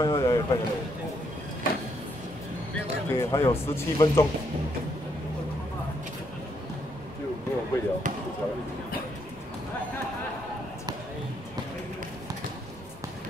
快点来，快点来。OK，还有十七分钟，就没有位了，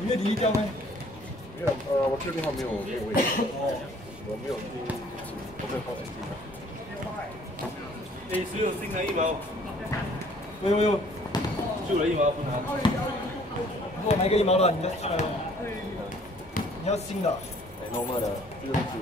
你月底掉没？没有，呃，我确定他没有没有位。哦，我没有听，我在放耳机。哎，只有新的一毛。喂喂喂，旧了一毛不拿。给我买个一毛的，你再出来。你要新的。哎，normal 的，这个东西。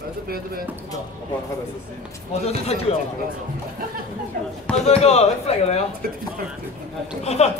来这边这边，我帮他的是新。哇，这这太旧了。他这个啊。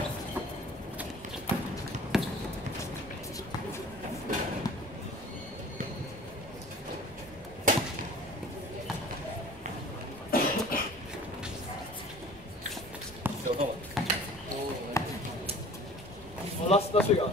我拉拉睡啊，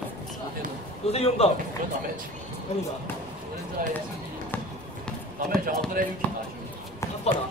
都是用到。有打咩？那你呢？我在打咩就好多咧，要啊，他换啊？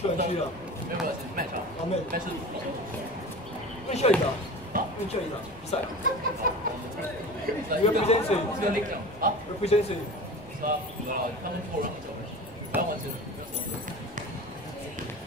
去完区了。没有没有，麦场。啊没有，但是问秀一下。啊？问秀一下，比赛。Representation 这个 link 啊，Representation 是啊，呃，他们拖了很久了，不要完成，不要什么。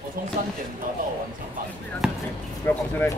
我从三点打到晚上八点。不要跑进来。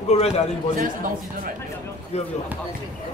不够 ready 啊，你波。现在是东西真 ready。没有没有，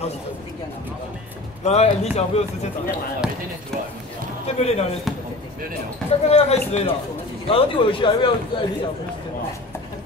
都是真。来，你想不用时间长。这个练两年。没有练了。刚刚要开始了，然后第五游戏啊，因为要要你想不用时间打。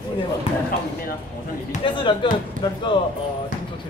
今年嘛。应该是两个两个呃进球圈，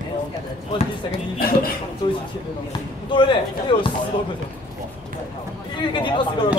或者是 second team 做一起切的东西。多人呢，也有十多个球。因为一个 team 二十个人嘛。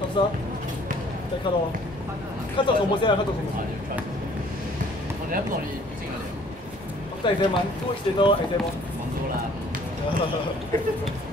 老师，再看到吗？看到什么现在看到什么？我你还不懂你进了。在 exam 吗？多写到 exam 吗？忙多了。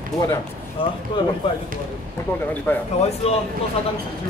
多少的？啊，多两个礼拜就多了。我多两个礼拜啊。考完试哦，到他当时就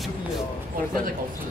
就毕业了。我现在在考试。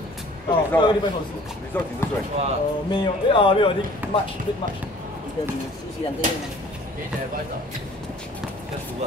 哦，下个礼拜考试。你知道几十岁？呃，没有，哎啊，没有，你 March late March。一个你实习两个月吗？给点 advice 啊。要读啊。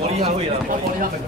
玻璃他会了，玻璃他很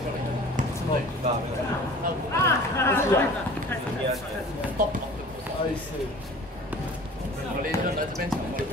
我连就来这边抢嘛。对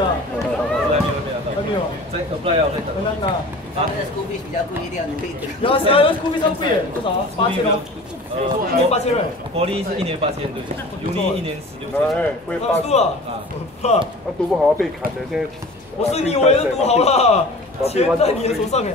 啊。还没有没有还没有。在 apply 要再等。很难拿。他们的 school fees 比较贵一点，你可以。有啊，是啊，不好要被砍的，现在。我是你，我也是读好了，钱在你的手上哎。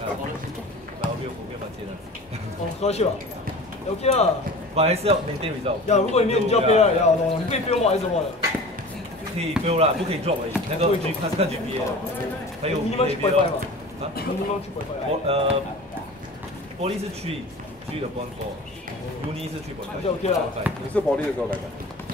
然后没有没有把钱了。哦，出去吧。OK 啊，我还是要每天比较。呀，如果你没有，你就要背了，要？你可以不用玩什么。可以丢啦，不可以 drop 而已。那个会去看看 G P A，还有 G P A 吗？啊，能不去 WiFi？我呃，玻璃是 three three 的 one four，uni 是 three one。就 OK 了。你是玻璃的时候的？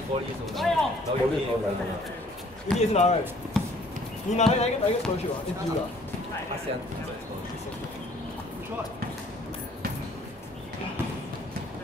玻璃什么？然后来的。uni 是哪位？你哪位？哪个哪个歌曲啊？一丢了？阿翔。不错。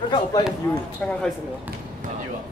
刚刚 apply NTU，刚刚开始的。NTU 啊？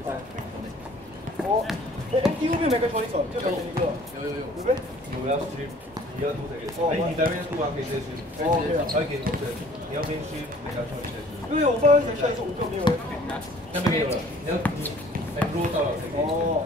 哦，哎，NTU 没有每个 choice 哦，就选一个。有有有。有没？有要去，你要读这个。哎，你在那边读完可以再去。哦，可以可以读这，你要边去哪个 choice 因為我发现下一次五个没有。那边没有了，你要你 enroll 到了。哦。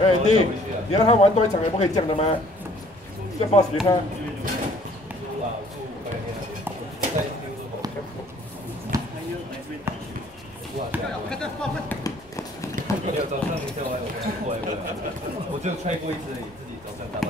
哎，你你让他玩多一场也不可以这样的吗？这 pass 给他。没有早上你在玩，我我就踹过一次，自己早上打完。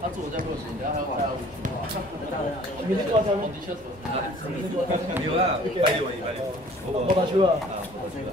他住我在洛杉矶，然后还要五十万。明天多少钱？有啊，一百六一百六。我打球啊。啊，我这个。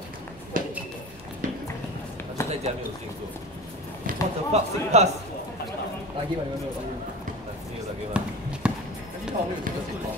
就在家没有进过。What the fuck? Six pass. 打给吧，有没有打给？没有打给吧？一号没有这个情况。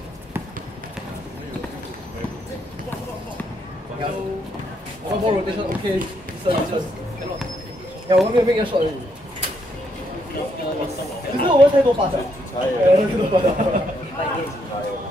有。我们 rotation OK，是是。呀，我们没有 make a shot 而已。只是我们太多发展。哎，太多发展。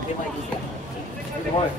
另外一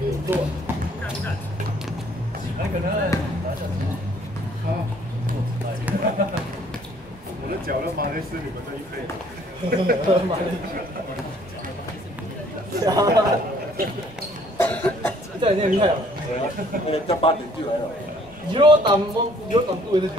那可能我的脚都麻的是你们这一辈。妈的！这人厉害啊！人家八点就来了。你说打我，你说打杜维的球，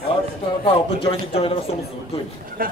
然后他他我不专心，叫那个松鼠队，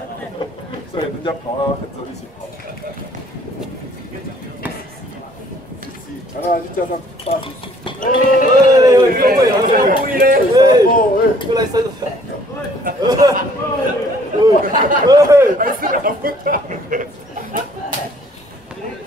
所以人家跑啊跟着一起跑。然后就叫上八十四。哎，又会有人故意嘞，哦又来伸手，哎，还是两分大。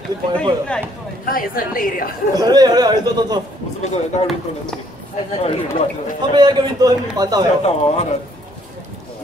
你跑一会儿，他也是很累的，很累很累，走走走，不是不是，那个运动的事情，但是那有点乱，他被那个运动烦到吓到了，我，他的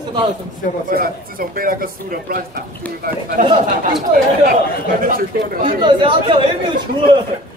吓到了，吓到这样。自从被那个输的 Bryce 挡住，那那运动来了，那就球的，运动想要跳，哎，没有球了，可以进了，想要，我就要顶毛了来，早就没有。一定要拿一个，拿个刷一根，我跳来球，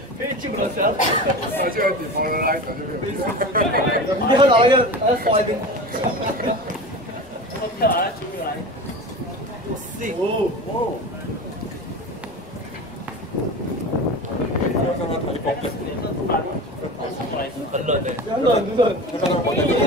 看到我在那个，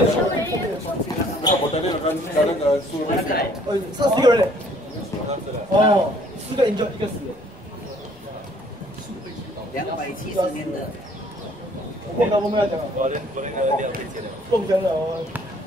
那我在那个跟跟那个输的那个，呃，差四个人嘞，哦，四个赢就一个死，两百七十年的，我刚我们要讲了，昨天昨天那个了，哦，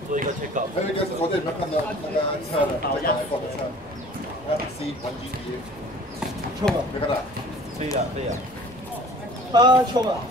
做一个 check out，还有一个是昨天有没有看到那个车的，在哪过的车？那 C 玩 GTA，冲啊，没看到？可以啊可以啊，他冲啊！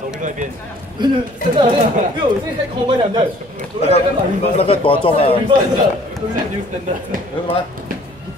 走另外一边，真的，没有，这才空位两个，我要跟马云分，那个多重啊？马云分的，都是 new standard，有什么？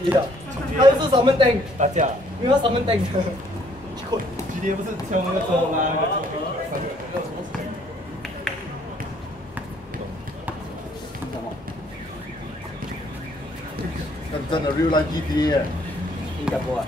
一的，他就是三门钉，打架。因为他三门钉，今天不是敲那个钟吗？那真的 real life GTA，新加坡啊，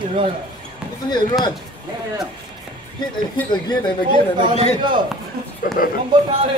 有没有？不是 hit and run。没有没有，hit and hit again and again and again。我不打嘞，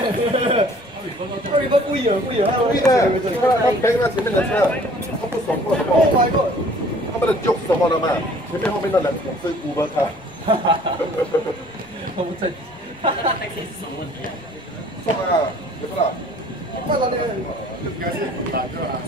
他一个故意的，故意的，故意的，你看他背那前面的车，他不爽过好不 Oh 好？my god！他们的 joke 是什么了嘛？前面后面那两两是 Uber car。我们在那那 taxi 是什么问题啊？爽啊，有不啦？快了那个，应该是很难对吧？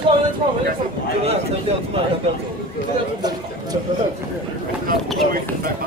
创那创那创，这辆车不要出来，不要走，这辆车不能我一直在看。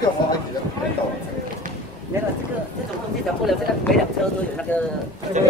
这个我还记得看到。没有这个这种东西讲不了，这个每辆车都有那个，这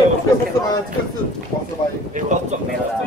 啊，这个是吗？这个是黄色吧？没有啦。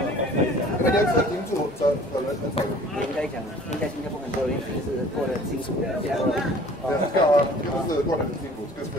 因为连车停住的的人很少有。应该讲，应该新加坡很多人就是过得很辛苦的，这样对啊，这个啊，这个是过得很辛苦，这个是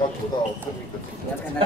要走到生命的尽头。你要看他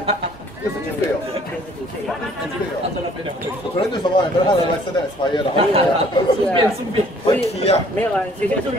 六十几岁哦，六十几岁了，几岁哦？可能就什么？可能他的来生的 expired 了，是啊，顺便，很提啊。没有啊，其实是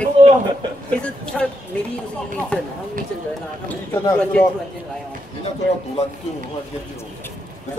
其实他 maybe 是抑郁症，他抑郁症的人啊，他们突然间突然间来哦，人家都要独蓝就突然间就，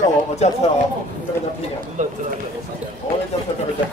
像我我驾车哦，不跟人家拼啊，真的真的真的，我那驾车不跟人家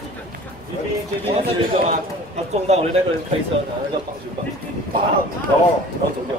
拼。最近最近是一个吗？他撞到了那个人开车拿那个棒球棒，棒哦，然后走掉，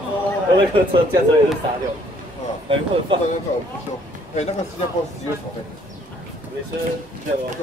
然后那个车驾车也是杀掉。啊，哎，或者放放那个不修，哎，那个新加坡是有炒的，没事，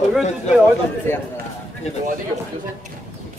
我认识对啊，我认识这样的啦。我有就是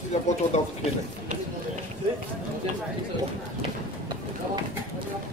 新加坡做到是骗的。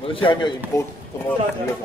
我们现在还没有 import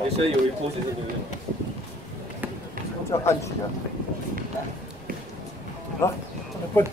没事，有一波其实对不对？叫暗曲啊。啊，笨，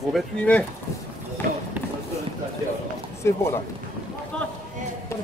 我没追咩？谁破了？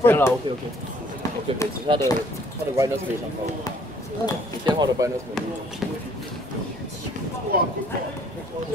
没了，OK OK OK，其他的他的外音是非常高，你电话的 brightness 没有。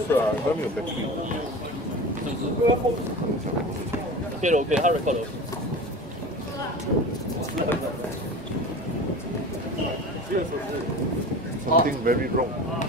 是啊，他没有被追。对了 OK，他 record 了。something very wrong.